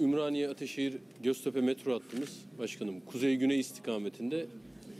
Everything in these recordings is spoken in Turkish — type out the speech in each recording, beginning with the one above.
Ümraniye Ateşehir Göztepe metro hattımız başkanım kuzey-güney istikametinde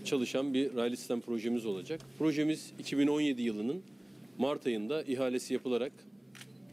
çalışan bir raylı sistem projemiz olacak. Projemiz 2017 yılının Mart ayında ihalesi yapılarak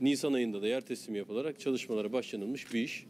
Nisan ayında da yer teslimi yapılarak çalışmalara başlanılmış bir iş.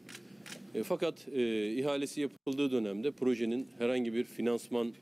E, fakat e, ihalesi yapıldığı dönemde projenin herhangi bir finansman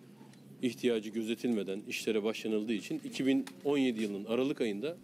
ihtiyacı gözetilmeden işlere başlanıldığı için 2017 yılının Aralık ayında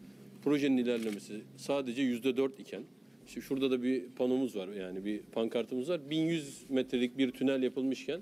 projenin ilerlemesi sadece yüzde dört iken işte şurada da bir panomuz var yani bir pankartımız var. 1100 metrelik bir tünel yapılmışken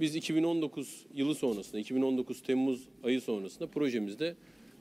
biz 2019 yılı sonrasında 2019 Temmuz ayı sonrasında projemizde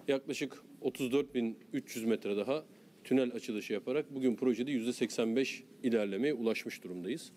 yaklaşık 34.300 metre daha tünel açılışı yaparak bugün projede %85 ilerlemeye ulaşmış durumdayız.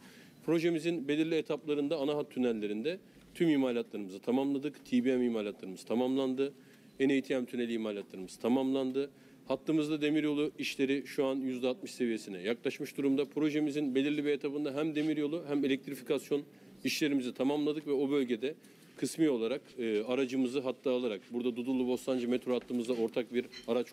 Projemizin belirli etaplarında ana hat tünellerinde tüm imalatlarımızı tamamladık. TBM imalatlarımız tamamlandı. NATM tüneli imalatlarımız tamamlandı. Hattımızda demiryolu işleri şu an %60 seviyesine yaklaşmış durumda. Projemizin belirli bir etabında hem demiryolu hem elektrifikasyon işlerimizi tamamladık ve o bölgede kısmi olarak e, aracımızı hatta alarak burada Dudullu Bostancı metro hattımızda ortak bir araç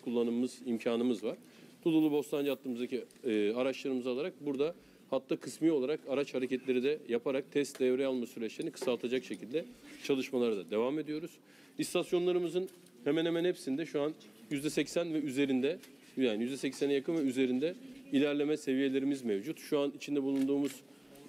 kullanımımız imkanımız var. Dudullu Bostancı hattımızdaki e, araçlarımızı alarak burada hatta kısmi olarak araç hareketleri de yaparak test devreye alma süreçlerini kısaltacak şekilde çalışmalara da devam ediyoruz. İstasyonlarımızın hemen hemen hepsinde şu an %80 ve üzerinde yani %80'e yakın ve üzerinde ilerleme seviyelerimiz mevcut. Şu an içinde bulunduğumuz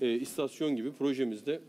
e, istasyon gibi projemizde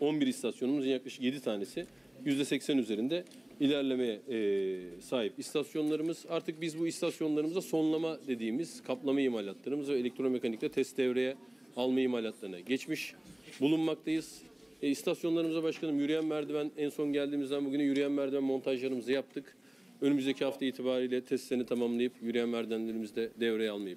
11 istasyonumuzun yaklaşık 7 tanesi %80 üzerinde ilerlemeye e, sahip istasyonlarımız. Artık biz bu istasyonlarımıza sonlama dediğimiz kaplama imalatlarımız ve elektromekanikte test devreye alma imalatlarına geçmiş bulunmaktayız. E, istasyonlarımıza başkanım yürüyen merdiven en son geldiğimizden bugüne yürüyen merdiven montajlarımızı yaptık. Önümüzdeki hafta itibariyle testlerini tamamlayıp yürüyen merdivenlerimizi de devreye almayı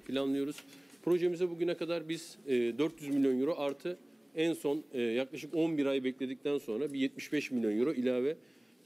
planlıyoruz. Projemize bugüne kadar biz e, 400 milyon euro artı en son e, yaklaşık 11 ay bekledikten sonra bir 75 milyon euro ilave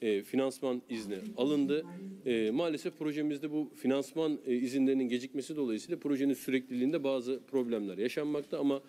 e, finansman izni alındı. E, maalesef projemizde bu finansman e, izinlerinin gecikmesi dolayısıyla projenin sürekliliğinde bazı problemler yaşanmakta ama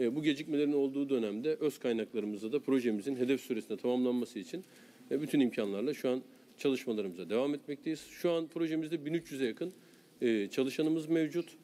e, bu gecikmelerin olduğu dönemde öz kaynaklarımızda da projemizin hedef süresinde tamamlanması için e, bütün imkanlarla şu an çalışmalarımıza devam etmekteyiz. Şu an projemizde 1300'e yakın e, çalışanımız mevcut.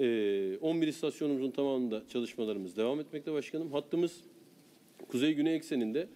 E, 11 istasyonumuzun tamamında çalışmalarımız devam etmekte başkanım. Hattımız kuzey-güney ekseninde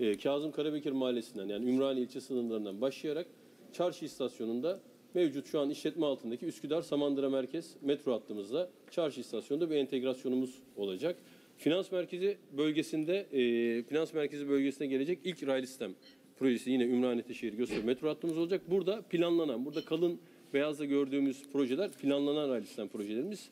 e, Kazım Karabekir Mahallesi'nden yani Ümraniye ilçe sınırlarından başlayarak Çarşı istasyonunda mevcut şu an işletme altındaki Üsküdar Samandıra Merkez metro hattımızda Çarşı istasyonunda bir entegrasyonumuz olacak. Finans merkezi bölgesinde e, finans merkezi bölgesine gelecek ilk raylı sistem projesi yine Ümraniye Teşehir Göztepe metro hattımız olacak. Burada planlanan, burada kalın beyazda gördüğümüz projeler planlanan raylı sistem projelerimiz.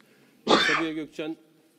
Sabiha Gökçen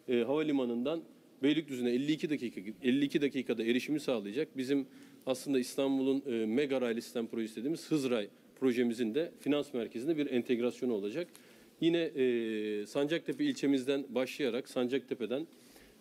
e, Havalimanı'ndan Beylikdüzü'ne 52 dakika 52 dakikada erişimi sağlayacak. Bizim aslında İstanbul'un e, mega raylı sistem projesi dediğimiz Hızray projemizin de finans merkezinde bir entegrasyonu olacak. Yine e, Sancaktepe ilçemizden başlayarak Sancaktepe'den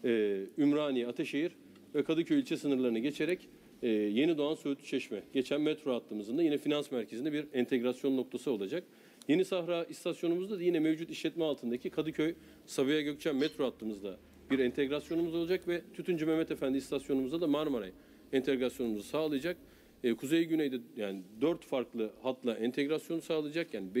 e, Ümraniye, Ateşehir ve Kadıköy ilçe sınırlarını geçerek e, Yeni Doğan Söğütlü Çeşme geçen metro hattımızın da yine finans merkezinde bir entegrasyon noktası olacak. Yeni Sahra istasyonumuzda da yine mevcut işletme altındaki Kadıköy Sabiha Gökçen metro hattımızda bir entegrasyonumuz olacak ve Tütüncü Mehmet Efendi istasyonumuzda da Marmaray entegrasyonumuzu sağlayacak. E, Kuzey Güney'de yani dört farklı hatla entegrasyonu sağlayacak. Yani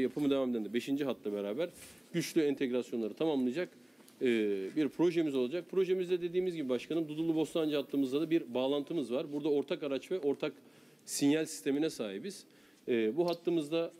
yapımı devam eden de beşinci hatla beraber güçlü entegrasyonları tamamlayacak e, bir projemiz olacak. Projemizde dediğimiz gibi başkanım Dudullu Bostancı hattımızda da bir bağlantımız var. Burada ortak araç ve ortak sinyal sistemine sahibiz. E, bu hattımızda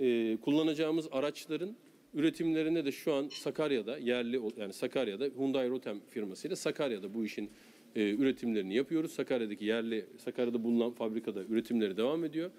e, kullanacağımız araçların üretimlerinde de şu an Sakarya'da yerli yani Sakarya'da Hyundai Rotem firmasıyla Sakarya'da bu işin e, üretimlerini yapıyoruz. Sakarya'daki yerli Sakarya'da bulunan fabrikada üretimleri devam ediyor.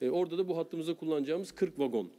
E, orada da bu hattımızda kullanacağımız 40 vagon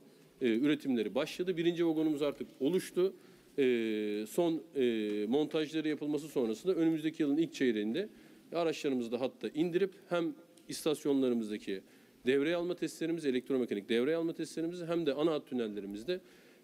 e, üretimleri başladı. Birinci vagonumuz artık oluştu. E, son e, montajları yapılması sonrasında önümüzdeki yılın ilk çeyreğinde araçlarımızı da hatta indirip hem istasyonlarımızdaki devreye alma testlerimizi, elektromekanik devreye alma testlerimizi hem de ana hat tünellerimizde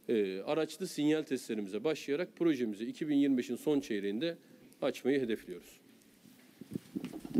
e, araçlı sinyal testlerimize başlayarak projemizi 2025'in son çeyreğinde açmayı hedefliyoruz.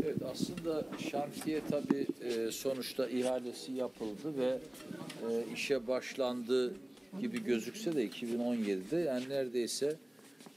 Evet aslında şantiye tabii e, sonuçta ihalesi yapıldı ve e, işe başlandı gibi gözükse de 2017'de yani neredeyse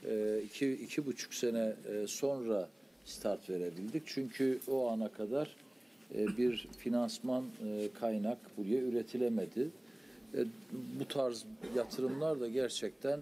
e, iki, iki buçuk sene sonra start verebildik. Çünkü o ana kadar bir finansman kaynak buraya üretilemedi. Bu tarz yatırımlar da gerçekten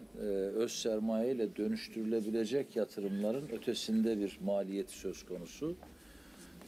öz sermaye ile dönüştürülebilecek yatırımların ötesinde bir maliyeti söz konusu.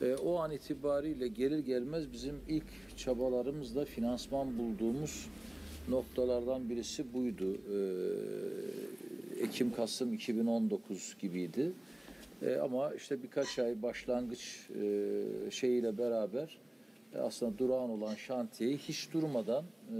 E, o an itibariyle gelir gelmez bizim ilk çabalarımızda finansman bulduğumuz noktalardan birisi buydu. E, Ekim-Kasım 2019 gibiydi. E, ama işte birkaç ay başlangıç e, şeyiyle beraber e, aslında durağan olan şantiyeyi hiç durmadan e,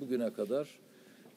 bugüne kadar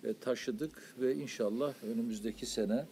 e, taşıdık ve inşallah önümüzdeki sene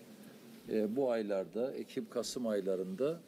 e, bu aylarda, Ekim-Kasım aylarında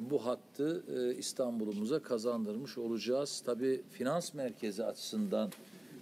bu hattı e, İstanbul'umuza kazandırmış olacağız. Tabii finans merkezi açısından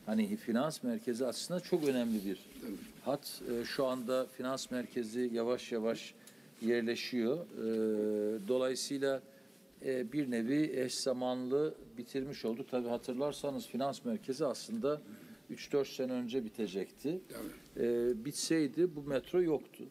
hani finans merkezi açısından çok önemli bir hat. E, Şu anda finans merkezi yavaş yavaş yerleşiyor. E, Dolayısıyla e, bir nevi eş zamanlı bitirmiş olduk. Tabii hatırlarsanız finans merkezi aslında 3-4 sene önce bitecekti. E, bitseydi bu metro yoktu.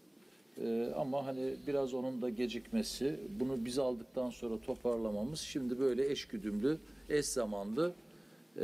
Ee, ama hani biraz onun da gecikmesi, bunu biz aldıktan sonra toparlamamız şimdi böyle eşgüdümlü, eş zamanlı e,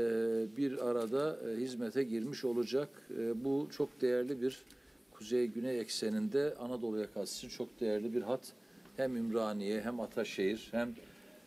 bir arada e, hizmete girmiş olacak. E, bu çok değerli bir kuzey-güney ekseninde Anadolu yakası için çok değerli bir hat. Hem Ümraniye hem Ataşehir hem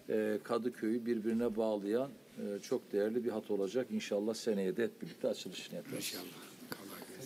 e, Kadıköy'ü birbirine bağlayan e, çok değerli bir hat olacak. İnşallah seneye de hep birlikte açılışını yaparız. İnşallah.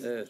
Evet.